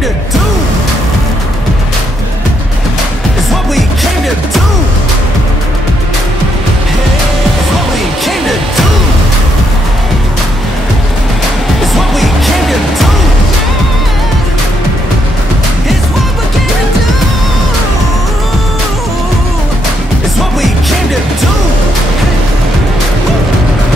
to do.